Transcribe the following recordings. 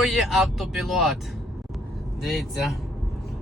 працює автопілот. Дивіться.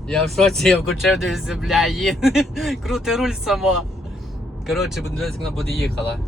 Я в шоці, я включив дивіться, бля, їде. Крути руль само. Коротше, як вона буде їхала.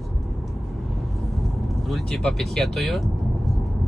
Руль типа під хетою.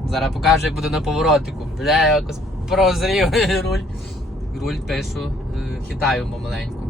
Зараз покажу, як буде на поворотику. Бля, я якось прозрів руль. Руль пишу, е, хитаю помаленьку.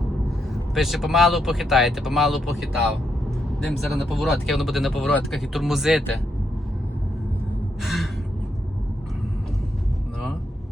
Пише помалу похитаєте, помалу похитав. Дим зараз на поворотки, воно буде на поворотиках і тормозити.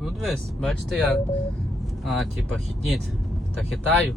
Ну, дивись, бачите, я. А, типа хітніт. Та хитаю.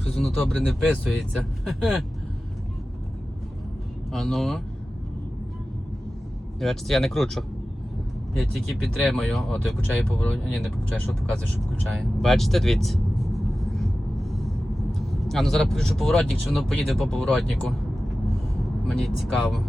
Щось воно добре не вписується. А ну. Бачите, я не кручу. Я тільки підтримую. От, я включаю поворот. Ні, не включаю, що показує, що включає. Бачите, дивіться. А ну зараз включу поворотник, чи воно поїде по поворотнику. Мені цікаво.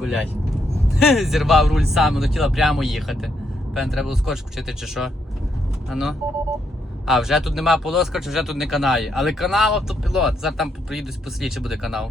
Блять. Зірвав руль сам, воно хотіла прямо їхати. Певно, треба було скотч включити чи що. А ну. А, вже тут немає полоска, чи вже тут не канає. Але канал автопілот. Зараз там приїдуть послідчі буде канал.